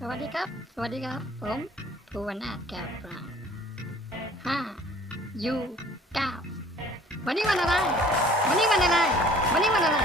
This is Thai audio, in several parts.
สวัสดีครับ สวัสดีครับ ผมภูวนาถแก้วปรางห้ายูเก้าวันนี้วันอะไร วันนี้วันอะไร วันนี้วันอะไร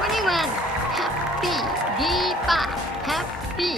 วันนี้วันแฮปปี้ดีป้าแฮปปี้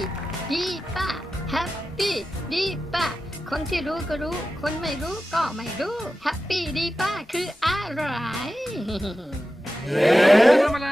ดีป้าแฮปปี้ดีป้าคนที่รู้ก็รู้ คนไม่รู้ก็ไม่รู้แฮปปี้ดีป้าคืออะไรมาทำอะไร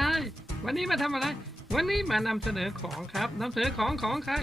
วันนี้มาทำอะไร วันนี้มานำเสนอของครับนำเสนอของของใคร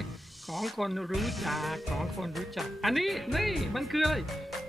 ของคนรู้จักของคนรู้จัก อันนี้นี่มันคืออะไร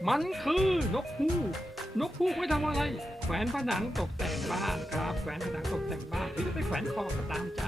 มันคือนกฮูกนกฮูกไว้ทำอะไร แขวนผนังตกแต่งบ้านครับ แขวนผนังตกแต่งบ้านหรือจะไปแขวนคอก็ตามใจ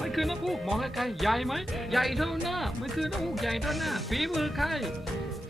มันคือนกฮูกมองไกลๆใหญ่ไหม ใหญ่เท่าหน้า มันคือนกฮูกใหญ่เท่าหน้า ฝีมือใคร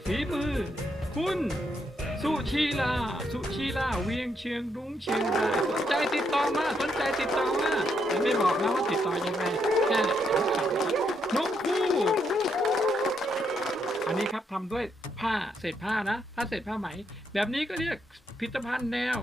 ฝีมือ คุณ สุชีลาสุชีลาเวียงเชียงรุ้งเชียงรายสนใจติดต่อมาสนใจติดต่อมาแต่ไม่บอกนะว่าติดต่อยังไงแค่นกคู่อันนี้ครับทำด้วยผ้าเศษผ้านะผ้าเศษผ้าไหม แบบนี้ก็เรียกผลิตภัณฑ์แนว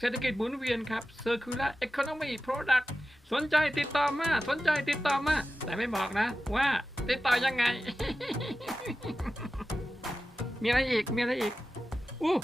เศรษฐกิจหมุนเวียนครับ Circular Economy Product สนใจติดต่อมา สนใจติดต่อมา แต่ไม่บอกนะ ว่าติดต่อยังไง มีอะไรอีก มีอะไรอีก อู้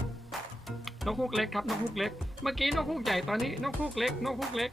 นกฮูกเล็กครับนกฮูกเล็ก เมื่อกี้นกฮูกใหญ่ตอนนี้นกฮูกเล็กนกฮูกเล็ก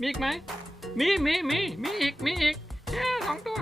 มีอีกไหมมีมีมีมีอีกมีอีกแค่สองตัว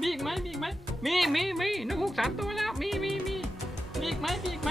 มีอีกไหมมีอีกไหมมีมีมีนกฮูกสามตัวแล้วมีมีมีมีอีกไหมมีอีกไหม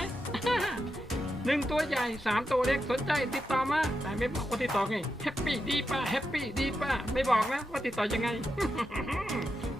หนึ่งตัวใหญ่สามตัวเล็กสนใจติดต่อมา แต่ไม่บอกว่าติดต่อไงแฮปปี้ดีป้าแฮปปี้ดีป้าไม่บอกนะว่าติดต่อยังไง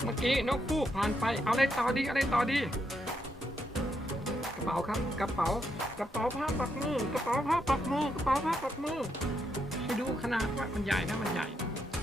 เมื่อกี้นกฮูกผ่านไป เอาอะไรต่อดี อะไรต่อดี เป๋าครับ กระเป๋า กระเป๋าผ้าปักมือ กระเป๋าผ้าปักมือ กระเป๋าผ้าปักมือให้ดูขนาดว่ามันใหญ่นะมันใหญ่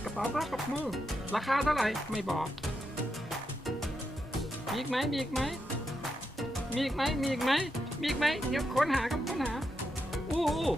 กระเป๋าผ้าปักมือ ราคาเท่าไหร่ ไม่บอก มีอีกไหมมีอีกไหมมีอีกไหมมีอีกไหมมีอีกไหมเดี๋ยวค้นหาครับค้นหา อู้อู้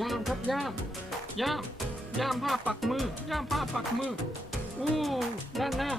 ย่ามครับย่าม ย่าม ย่ามผ้าปักมือ ย่ามผ้าปักมือ อู้ด้านหน้า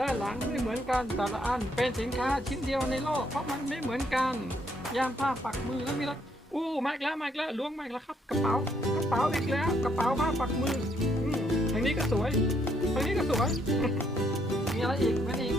ด้านหลังไม่เหมือนกันแต่ละอัน เป็นสินค้าชิ้นเดียวในโลก เพราะมันไม่เหมือนกัน ยามผ้าปักมือแล้วมีละอู้มาอีกแล้วมาอีกแล้วล้วงมาอีกแล้วครับ กระเป๋ากระเป๋าอีกแล้ว กระเป๋าผ้าปักมืออืมทางนี้ก็สวยทางนี้ก็สวยมีอะไรอีกมีอะไรอีก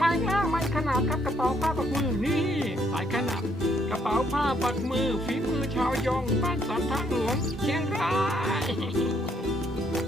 มาอีกแล้วมาขนาดครับกระเป๋าผ้าปักมือนี่หลายขนาดกระเป๋าผ้าปักมือฝีมือชาวยองบ้านสันทางหลวงเชียงราย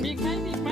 มีอีกไหมมีอีกไหม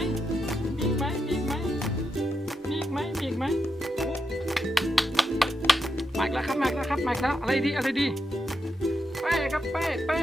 ครับมาครับอะไรดีอะไรดีเป้ครับเป้เป้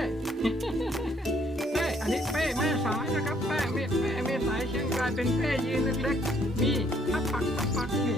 เป้อันนี้เป้แม่สายนะครับเป้แม่แม่แม่สายเชียงรายเป็นเป้ยีนเล็กๆมีทับปักทับปักนี่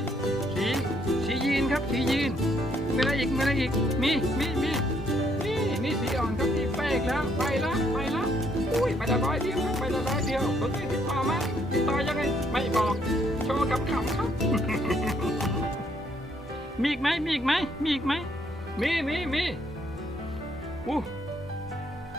สีสียีนครับสียีนมีอะไรอีกมีอะไรอีกมีมีมีนี่นี่สีอ่อนครับที่เป้แล้วไปละไปละอุ้ยไปละร้อยเดียวครับไปละร้อยเดียวสนใจติดต่อมาติดต่อยังไงไม่บอกโชว์ขำๆครับมีอีกไหมมีอีกไหมมีอีกไหม มีมีมีอู้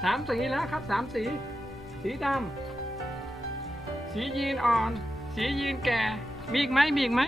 สามสีแล้วครับสามสี สีดำสียีนอ่อน สียีนแก่ มีอีกไหมมีอีกไหม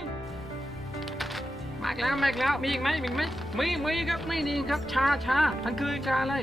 มากแล้วมากแล้วมีอีกไหมมีอีกไหมมีมีครับไม่ดีครับชาชามันคือชาอะไร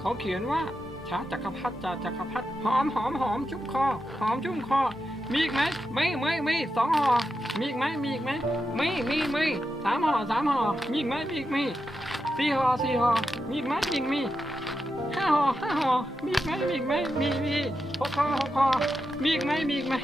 เขาเขียนว่าชาจักรพรรดิจาจักรพรรดิหอมหอมหอมชุ่มคอหอมชุ่มคอ มีอีกไหมไม่ไม่ไม่สองห่อมีอีกไหมมีอีกไหมมีมีมีสามห่อสามห่อมีอีกไหมมีอีกมี สี่ห่อสี่ห่อมีอีกไหมมีอีกมีห้าห่อห้าห่อมีอีกไหมมีอีกไหมมีมีหกห่อหกห่อมีอีกไหมมีอีกไหม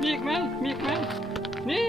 มีอีกไหมมีอีกไหมนี่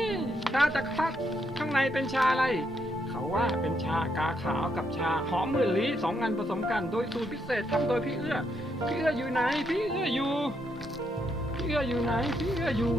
ชาจักพรรดิข้างในเป็นชาอะไร เขาว่าเป็นชากาขาวกับชาหอมหมื่นลี้สองอันผสมกัน โดยสูตรพิเศษทำโดยพี่เอื้อพี่เอื้ออยู่ไหนพี่เอื้ออยู่พี่เอื้ออยู่ไหนพี่เอื้ออยู่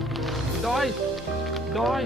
ดอยดอย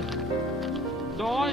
ดอย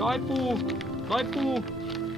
ดอยปูดอยปู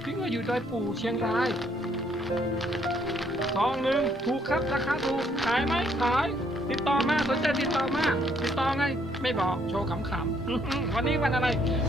พี่ว่าอยู่ดอยปู่เชียงรายซองหนึ่งถูกครับราคาถูกขายไหมขาย ติดต่อมาสนใจติดต่อมา ติดต่อไง ไม่บอกโชว์ขำๆวันนี้วันอะไร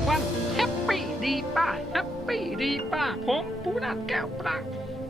วันแฮปปี้ดีป้าแฮปปี้ดีป้า ผมปูนัดแก้วปลัง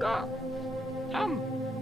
ก็ท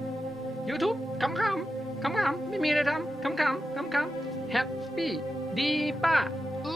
ำยูทูบขำๆขำๆไม่มีอะไรทำขำๆขำๆแฮปปี้ดีป้า อื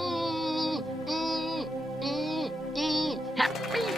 มอืมอือแฮปปี้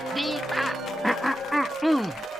Mm.